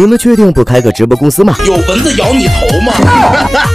你们确定不开个直播公司吗？有蚊子咬你头吗？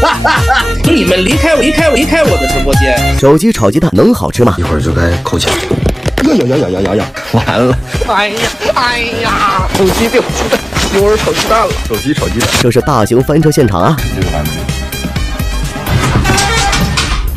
请你们离开我，离开我，离开我的直播间。手机炒鸡蛋能好吃吗？一会儿就该扣钱。呀呀呀呀呀呀呀！完了！哎呀，哎呀，手机掉鸡蛋，一会儿炒鸡蛋了。手机炒鸡蛋，这是大型翻车现场啊！这个完美。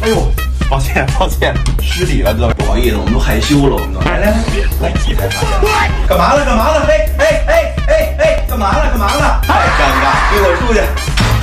哎呦，抱歉抱歉，失礼了哥，不好意思，我们都害羞了，我们都。来来来，来，你才发现。干嘛了？干嘛了？哎哎哎哎哎，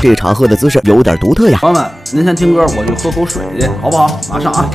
这茶喝的姿势有点独特呀。朋友们，您先听歌，我去喝口水去，好不好？马上啊！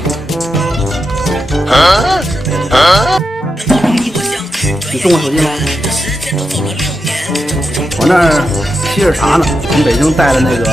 你送我手机吗？我那儿沏着茶呢，从北京带的那个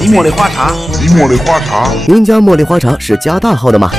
梨茉莉花茶。梨茉莉花茶，您家茉莉花茶是加大号的吗？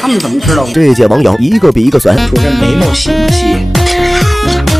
他们怎么知道？这届网友一个比一个损。主任眉毛细不细？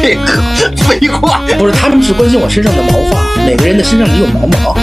这个废话。不是，他们是关心我身上的毛发，每个人的身上里有毛毛。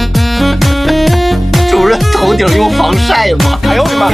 主任头顶用防晒吗？哎呦我的妈！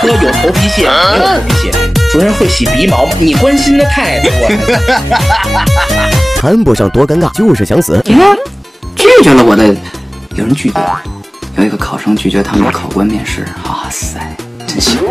哥有头皮屑，没有头皮屑。主任会洗鼻毛吗？你关心的太多了。谈不上多尴尬，就是想死。拒绝了我的，有人拒绝，有一个考生拒绝他们的考官面试，哇塞，真心疼。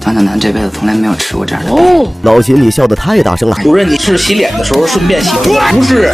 张小楠这辈子从来没有吃过这样的。哦，老秦，你笑得太大声了。主任，你是洗脸的时候顺便洗头发？不是，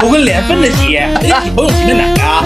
我跟脸分着洗，你洗头用洗面奶啊。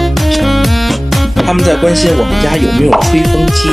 他们在关心我们家有没有吹风机。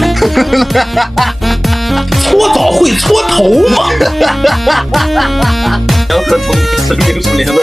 搓澡会搓头吗？要和同生命树联络。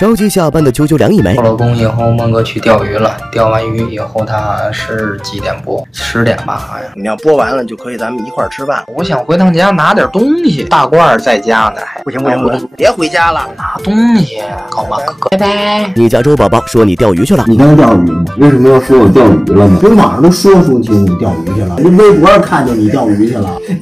着急下班的啾啾梁一枚我，老公以后梦哥去钓鱼了，钓完鱼以后他是几点播？十点吧，好像。你要播完了就可以，咱们一块儿吃饭。我想回趟家拿点东西，大罐儿在家呢，还不行不行不行，别回家了。拿东西，好吧，哥哥？拜拜。你家周宝宝说你钓鱼去了。你刚钓鱼吗？为什么要说我钓鱼了呢？不是网上都说说起你钓鱼去了，人微博上看见你钓鱼去了，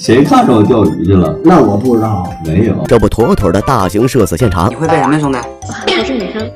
谁看着我钓鱼去了？那我不知道。没有。这不妥妥的大型社死现场你。会背什么呀，兄弟？我是女生，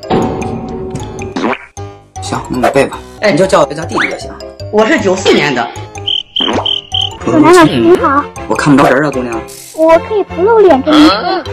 行，那你背吧。哎，你就叫我叫弟弟就行。我是九四年的，我男老师你好，我看不着人啊，姑娘。我可以不露脸给你看。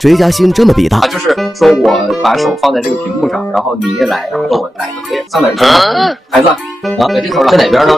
谁家心这么比大啊，？就是说我把手放在这个屏幕上，然后你也来，然后我来就可以。上哪儿去啊？孩子啊，在这头了，在哪边呢？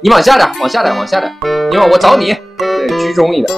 你往下点，往下点，往下点。你往我找你，对，居中一点。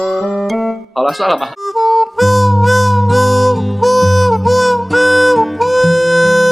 好了，算了吧。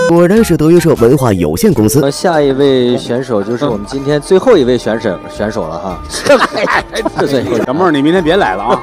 果然是德云社文化有限公司。那，下一位选手就是我们今天最后一位选手选手了哈。是 最后小妹儿，你明天别来了啊！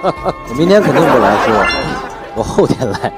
我明天肯定不来，是我，我后天来。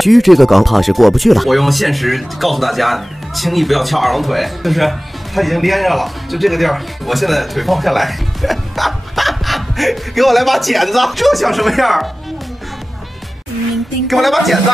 居这个梗怕是过不去了。我用现实告诉大家，轻易不要翘二郎腿，就是？他已经连上了，就这个地儿，我现在腿放不下来。给我来把剪子，这像什么样儿？给我来把剪子。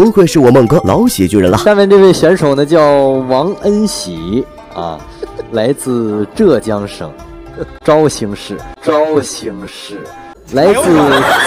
不愧是我孟哥老喜剧人了。下面这位选手呢叫王恩喜啊，来自浙江省绍兴市，绍兴市，来自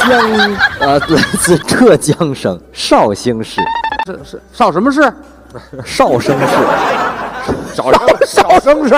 江啊，来自浙江省绍兴市，是是绍什么市？绍生市，绍绍生事。